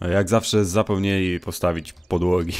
Jak zawsze zapomnieli postawić podłogi.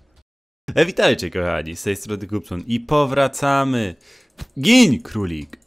e, witajcie kochani, z tej strony Kupson i powracamy. Gin, królik!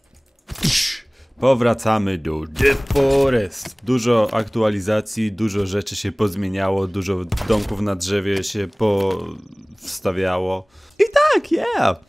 Trz. Powracamy do The Forest. Dużo aktualizacji, dużo rzeczy się pozmieniało, dużo domków na drzewie się powstawiało. I tak, yeah!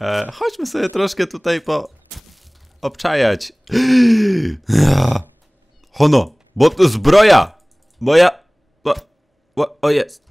E, chodźmy sobie troszkę tutaj po... obczajać. Hono, bo to zbroja! Moja... O, o, o jest.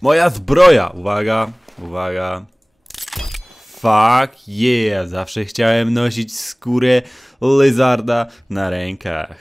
Moja zbroja! Uwaga, uwaga. Fuck yeah! Zawsze chciałem nosić skórę lizarda na rękach.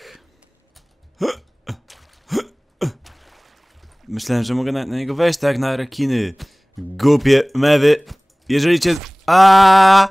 Myślałem, że mogę na, na niego wejść tak na rekiny. Głupie mewy. Jeżeli cię... A,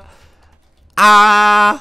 a,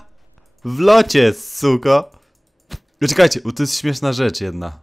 W locie, suko! Czekajcie, bo to jest śmieszna rzecz jedna.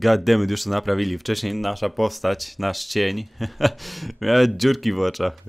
God damn it, już to naprawili. Wcześniej nasza postać, nasz cień, miała dziurki w oczach.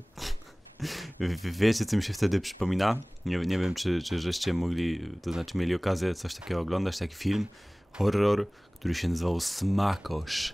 Wiecie, co mi się wtedy przypomina? Nie, nie wiem, czy, czy żeście mogli, to znaczy mieli okazję coś takiego oglądać, taki film, horror, który się nazywał Smakosz.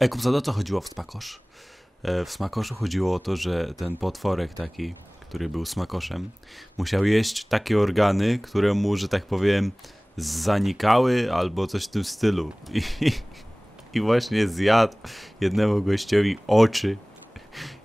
Ej, kupca, o co chodziło w Smakosz? E, W Smakoszu chodziło o to, że ten potworek taki, który był Smakoszem, musiał jeść takie organy, które mu, że tak powiem, zanikały albo coś w tym stylu. I, i właśnie zjadł jednemu gościowi oczy.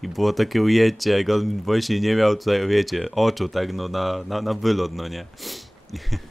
I było takie ujęcie, jak on właśnie nie miał tutaj, wiecie, oczu, tak, no, na, na, na wylot, no nie.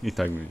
I tak mi...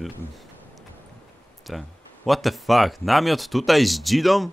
Tak. What the fuck? Namiot tutaj z dzidą?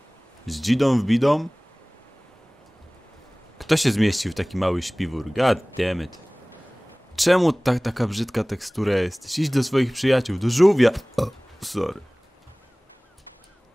Z dzidą w bidą? Kto się zmieścił w taki mały śpiwór? God damn it. Czemu tak, taka brzydka tekstura jest? Idź do swoich przyjaciół, do żółwia. Sorry.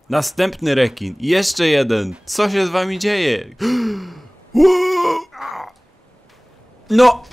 Następny rekin. Jeszcze jeden. Co się z wami dzieje? No!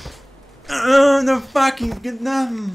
Eee, No fucking Vietnam!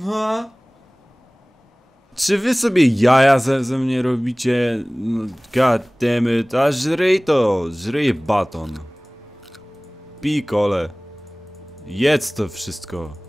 Czy wy sobie jaja ze, ze mnie robicie? No, God damn it. A żryj to! Żryj baton. Pij kole. Jedz to wszystko.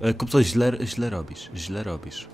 E, Kupco, źle, źle robisz, źle robisz.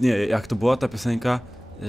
Nie, jak to była ta piosenka? E,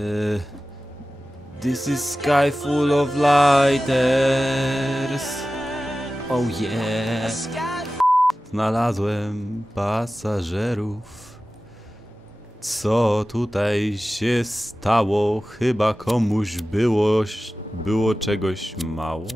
This is sky full of lighters. Oh yeah. Znalazłem pasażerów. Co tutaj się stało? Chyba komuś było, było czegoś mało.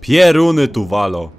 Pieruny tu walo.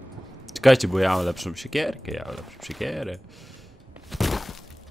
Czekajcie, bo ja mam lepszą siekierkę, ja mam lepszą siekierę.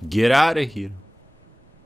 Gerary here.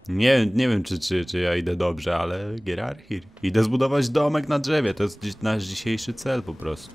Nie, nie wiem, czy, czy, czy ja idę dobrze, ale Gerary here. Idę zbudować domek na drzewie, to jest nasz dzisiejszy cel po prostu.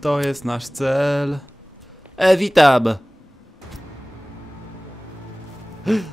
To jest nasz cel. E, witam!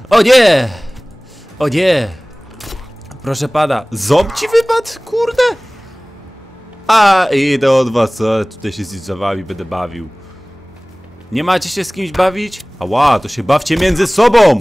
O nie! O nie! Proszę pana, ząb ci wypadł, kurde? A, idę od was, co? Tutaj się z wami będę bawił. Nie macie się z kimś bawić? Ała, to się bawcie między sobą!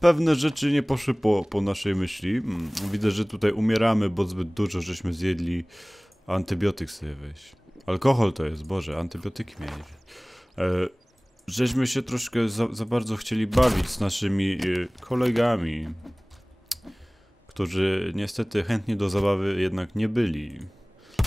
Pewne rzeczy nie poszły po, po naszej myśli. Mm, Widzę, że tutaj umieramy, bo zbyt dużo żeśmy zjedli. Antybiotyk sobie weź. Alkohol to jest, Boże, antybiotyki mieli. E, żeśmy się troszkę za, za bardzo chcieli bawić z naszymi e, kolegami, którzy niestety chętni do zabawy jednak nie byli.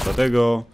Dlatego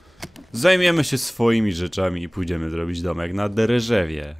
zajmiemy się swoimi rzeczami i pójdziemy zrobić domek na drzewie.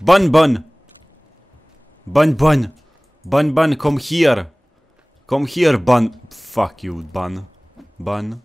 Bun bun! Bun bun! Bun bun, come here! Come here, bun! Fuck you, bun. Bun.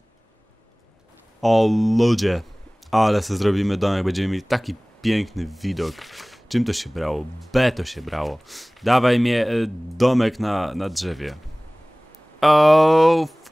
O ludzie! Ale se zrobimy domek, będziemy mieli taki piękny widok. Czym to się brało? B to się brało. Dawaj mnie e, domek na, na drzewie. O, f-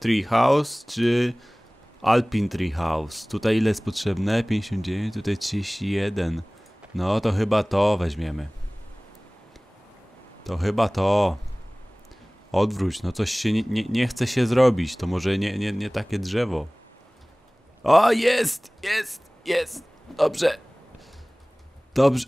Tree House czy Alpine Tree House? Tutaj ile jest potrzebne? 59, tutaj 31. No to chyba to weźmiemy. To chyba to. Odwróć, no coś się nie, nie, nie chce się zrobić. To może nie, nie, nie takie drzewo. O, jest, jest, jest. Dobrze. Dobrze.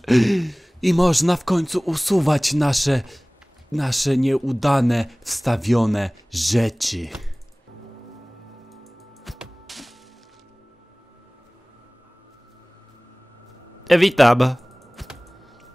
I można w końcu usuwać nasze... Nasze nieudane, wstawione rzeczy. E, witam.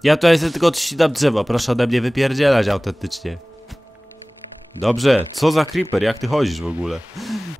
Ja tutaj sobie tylko odcinam drzewo, proszę ode mnie wypierdzielać autentycznie. Dobrze, co za creeper, jak ty chodzisz w ogóle?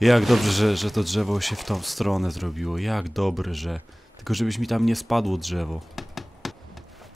Jak dobrze, że, że to drzewo się w tą stronę zrobiło, jak dobrze, że, tylko żebyś mi tam nie spadło drzewo.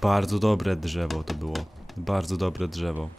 Bardzo dobre drzewo to było. Bardzo dobre drzewo.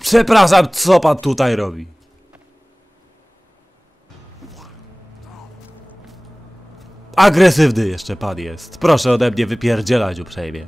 Przepraszam, co pan tutaj robi? Agresywny jeszcze pan jest. Proszę ode mnie wypierdzielać uprzejmie.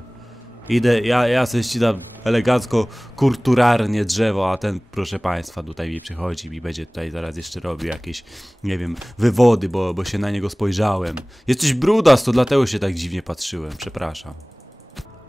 Idę, ja, ja sobie ścinam elegancko, kulturalnie drzewo, a ten, proszę państwa, tutaj mi przychodzi i będzie tutaj zaraz jeszcze robił jakieś, nie wiem, wywody, bo, bo się na niego spojrzałem. Jesteś brudas, to dlatego się tak dziwnie patrzyłem, przepraszam.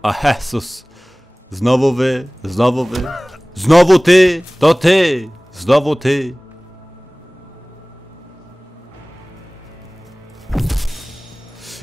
A Jezus, znowu wy, znowu wy, znowu ty, to ty, znowu ty.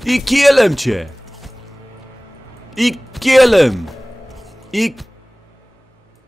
I kielem cię! I kielem! I...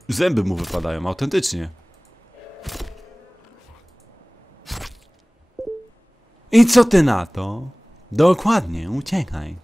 Zęby mu wypadają, autentycznie. I co ty na to? Dokładnie, uciekaj.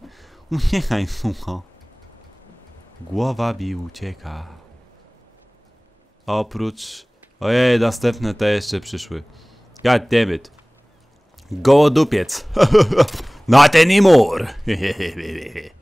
Uciekaj, sucho. Głowa mi ucieka. Oprócz... Ojej, następne te jeszcze przyszły. God damn it. Gołodupiec. Not anymore.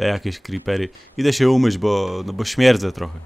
Te jakieś creepery. Idę się umyć, bo, no bo śmierdzę trochę.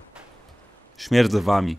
Śmierdzę wami.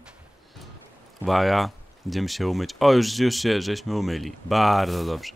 Uwaga, idziemy się umyć. O, już, już się żeśmy umyli. Bardzo dobrze.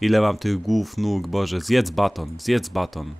Ile mam tych głów, nóg, Boże. Zjedz baton, zjedz baton.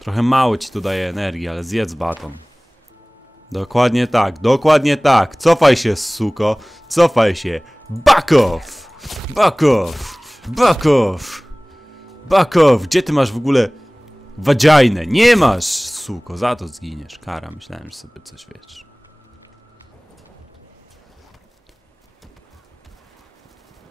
Trochę mało ci tu daje energii, ale zjedz baton. Dokładnie tak, dokładnie tak. Cofaj się, suko. Cofaj się. Back off! Back off! Back off! Back off! Gdzie ty masz w ogóle wadziajne? Nie masz, suko. Za to zginiesz. Kara, myślałem, że sobie coś wiesz.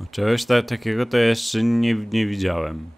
No, Czegoś ta, takiego to jeszcze nie, nie widziałem.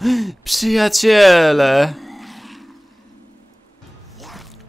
Przyjaciele!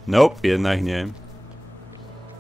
Nope, jednak nie.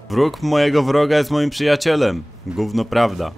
Wróg mojego wroga jest moim przyjacielem. Gówno prawda.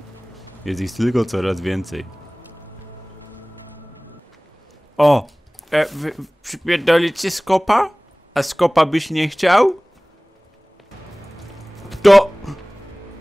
Jest ich tylko coraz więcej. O! E, wy, przypierdolicie skopa? A skopa byś nie chciał? To...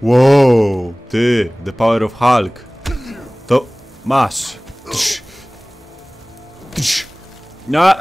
Wow! Ty, the power of Hulk. To masz. Tsz. Tsz. Not,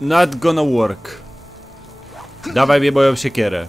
not gonna work. Dawaj mnie moją siekierę.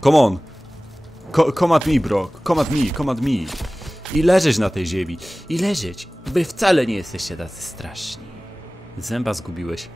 Come on. Co come at me, bro. Come at me, come at me. I leżeć na tej ziemi. I leżeć. Wy wcale nie jesteście tacy straszni. Zęba zgubiłeś.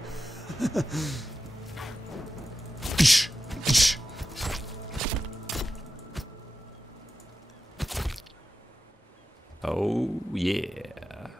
Oh yeah.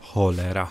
Cholera.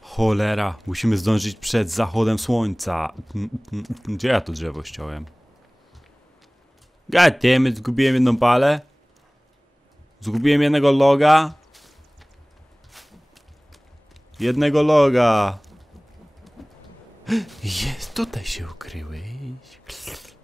Cholera. Musimy zdążyć przed zachodem słońca. Gdzie ja to drzewo ściąłem? God damn it, zgubiłem jedną palę. Zgubiłem jednego loga. Jednego loga. Jest, tutaj się ukryłeś.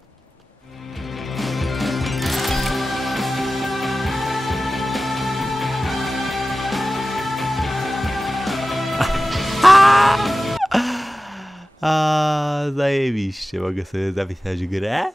A zajebiście, mogę sobie zapisać grę?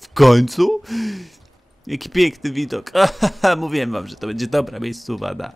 W końcu? Jaki piękny widok. Mówiłem wam, że to będzie dobra miejscowa na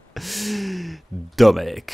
domek.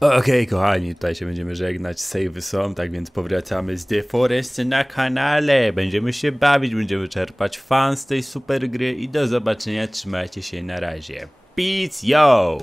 Okej, kochani, tutaj się będziemy żegnać. Savey są, tak więc powracamy z The Forest na kanale. Będziemy się bawić, będziemy czerpać fan z tej super gry i do zobaczenia. Trzymajcie się, na razie. Peace, yo!